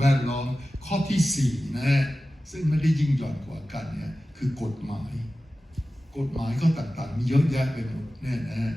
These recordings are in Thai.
แวดล้อม ข้อที่สี่นะฮะซึ่งไม่ได้ยิ่งหย่อนกว่ากันเนี่ยคือกฎหมาย กฎหมายก็ต่างๆ มีเยอะแยะไปหมดเนี่ยนะฮะ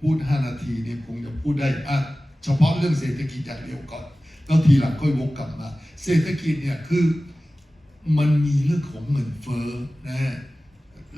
พูด 5 นาทีเนี่ยคงจะพูดได้อะเฉพาะเรื่องเศรษฐกิจอย่างเดียวก่อน แล้วทีหลังค่อยวกกลับมา เศรษฐกิจเนี่ยคือมันมีเรื่องของเงินเฟ้อนะฮะ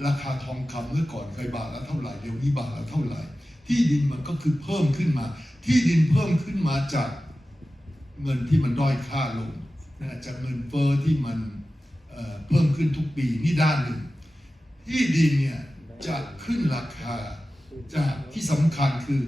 ราคาทองคำเมื่อก่อนเคยบาทละเท่าไหร่เดี๋ยวนี้บาทละเท่าไหร่ ที่ดินมันก็คือเพิ่มขึ้นมา ที่ดินเพิ่มขึ้นมาจาก เงินที่มันด้อยค่าลงนะจากเงินเฟ้อที่มันเเพิ่มขึ้นทุกปีนี่ด้านหนึ่ง ที่ดินเนี่ยจะขึ้นราคาจากที่สำคัญคือ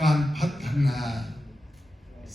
การพัฒนา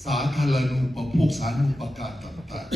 สาธารณูปโภคสาธารณูปการต่าง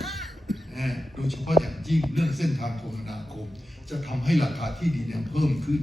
ๆ โดยเฉพาะอย่างยิ่งเรื่องเส้นทางคมนาคม จะทำให้ราคาที่ดินเนี่ยเพิ่มขึ้น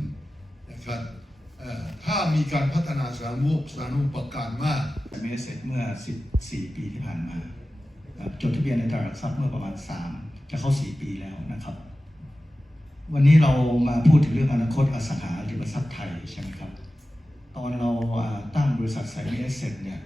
นะครับ ถ้ามีการพัฒนาสารณูปสารณูปการมากไม่ได้เสร็จเมื่อ 14 ปีที่ผ่านมาครับจดทะเบียนในตลาดทรัพย์เมื่อประมาณ 3 จะเข้า 4 ปีแล้วนะครับ วันนี้เรามาพูดถึงเรื่องอนาคตอสังหาริมทรัพย์ไทยใช่ไหมครับ ตอนเราตั้งบริษัทไซมิเอสเซเนี่ย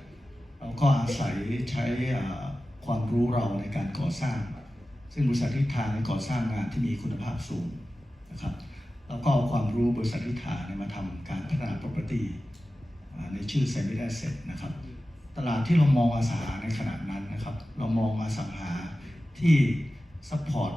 เราก็อาศัยใช้ความรู้เราในการก่อสร้าง ซึ่งบริษัททิศทางในก่อสร้างงานที่มีคุณภาพสูงนะครับ แล้วก็เอาความรู้บริษัททิศทาเนี่ยมาทำการพัฒนา property ในชื่อ s e m i Asset นะครับ ตลาดที่เรามองอสังหาในขณะนั้นนะครับ เรามองอสังหาที่ซัพพอร์ต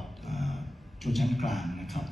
ชนชั้นกลางนะครับ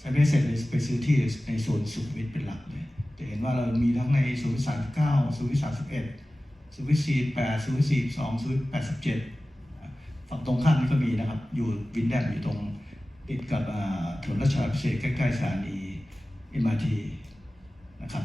s e m i Asset ไปซื้อที่ในโซนสุขวิทเป็นหลักเลย จะเห็นว่าเรามีทั้งในศูนย์สามเก้าศูนย์สามสิบเอ็ดศูนย์สี่แปดศูนย์สี่สองศูนย์แปดสิบเจ็ดฝั่งตรงข้ามนี่ก็มีนะครับ อยู่วินแดมอยู่ตรง ติดกับถนนราชดำเนินใกล้ๆสถานี MRT นะครับ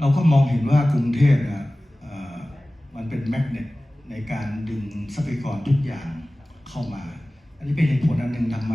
เราก็มองเห็นว่ากรุงเทพนี่ยเอ่อมันเป็นแมกเนตในการดึงทรัพยากรทุกอย่างเข้ามา อันนี้เป็นเหตุผลอันหนึ่งทำไม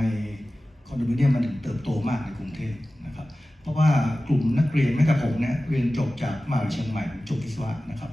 คอนโดมิเนียมมันถึงเติบโตมากในกรุงเทพนะครับ เพราะว่ากลุ่มนักเรียนแม้แต่ผมเนี่ยเรียนจบจากมหาวิทยาลัยเชียงใหม่จบวิศวะนะครับ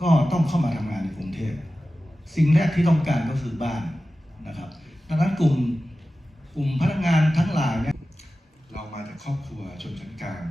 ก็ต้องเข้ามาทำงานในกรุงเทพ สิ่งแรกที่ต้องการก็คือบ้านนะครับดังนั้นกลุ่ม กลุ่มพนักงานทั้งหลายเนี่ยเรามาจากครอบครัวชนชั้นกลาง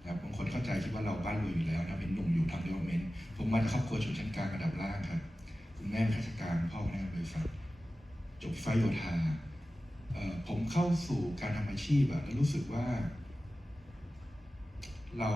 นะครับบางคนเข้าใจคิดว่าเราบ้านรวยอยู่แล้วนะเป็นหนุ่มอยู่ทำเดเวลเมนต์ผมมาจากครอบครัวชนชั้นกลางระดับล่างครับคุณแม่เป็นข้าราชการพ่อเป็นพนักงานบริษัทจบไฟโยธาผมเข้าสู่การทำอาชีพอะแล้วรู้สึกว่า เรา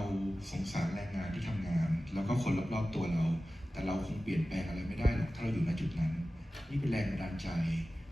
สงสารแรงงานที่ทำงาน แล้วก็คนรอบๆตัวเรา แต่เราคงเปลี่ยนแปลงอะไรไม่ได้หรอกถ้าเราอยู่ณจุดนั้น นี่เป็นแรงบันดาลใจ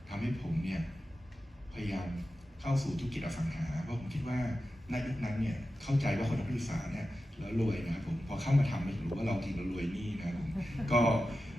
ทำให้ผมเนี่ย พยายามเข้าสู่ธุรกิจอสังหา เพราะผมคิดว่าในยุคนั้นเนี่ยเข้าใจว่าคนทำธุรกิจเนี่ยแล้วรวยนะครับผมพอเข้ามาทำไม่รู้ว่าเราทีเรารวยนี่นะครับผมก็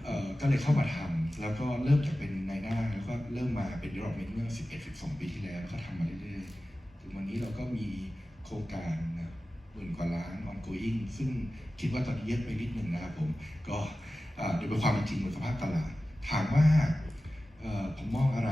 เอ่อก็เลยเข้ามาทำแล้วก็เริ่มจากเป็นนายหน้าแล้วก็เริ่มมาเป็น development เมื่อ11 12 ปีที่แล้วแล้วก็ทำมาเรื่อยๆถึงวันนี้เราก็มีโครงการนะหมื่นกว่าล้าน ongoing ซึ่งคิดว่าตอนนี้เยอะไปนิดนึงนะครับผมก็เอ่อโดยเป็นความเป็นจริงบนสภาพตลาด ถามว่า เอ่อผมมองอะไร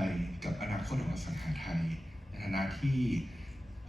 กับอนาคตของอสังหาไทย ในฐานะที่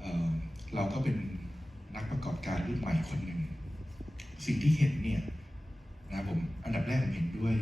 เอ่อเราก็เป็นนักประกอบการรุ่นใหม่คนหนึ่ง สิ่งที่เห็นเนี่ยนะผมอันดับแรกผมเห็นด้วย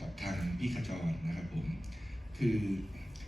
กับทางพี่ขจรนะครับผม คือ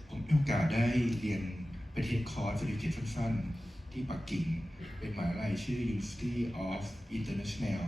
ผมมีโอกาสได้เรียนไปเทคคอร์สเศรษฐกิจสั้นๆ ที่ปักกิ่ง เป็นมหาลัยชื่อ University of International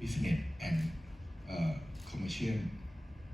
Business and Commercial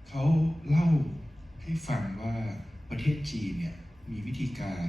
เขาเล่าให้ฟังว่า ประเทศจีนเนี่ยมีวิธีการ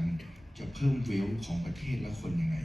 จะเพิ่มเวลของประเทศและคนยังไง